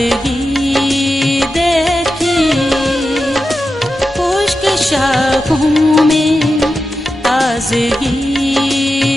ताजगी देखी। खुश्क शाखों में ताजगी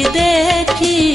देखी।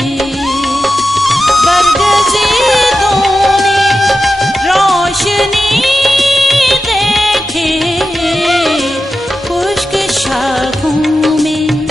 बरगजी दोने रोशनी देखी। खुश्क शाखों में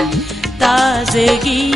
ताजगी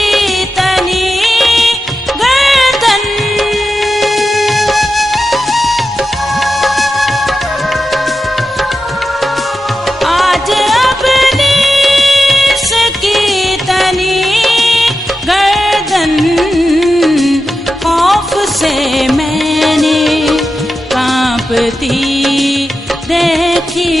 कांपती देखी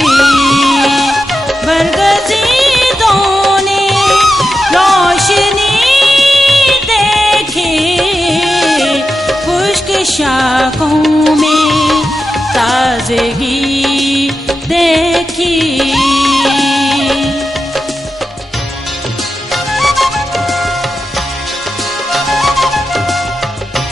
बरगजी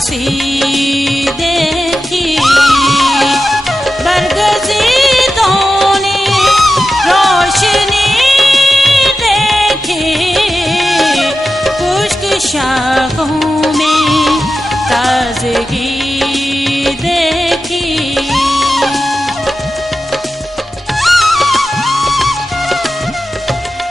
see.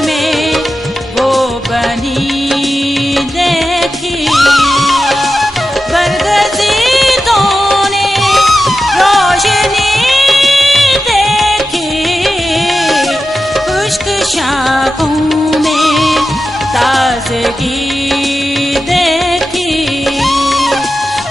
में वो बनी देखी। बरगजी दोने रोशनी देखी। खुश्क शाखों में ताजगी देखी।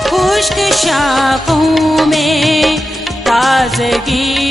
खुश्क शाखों में ताजगी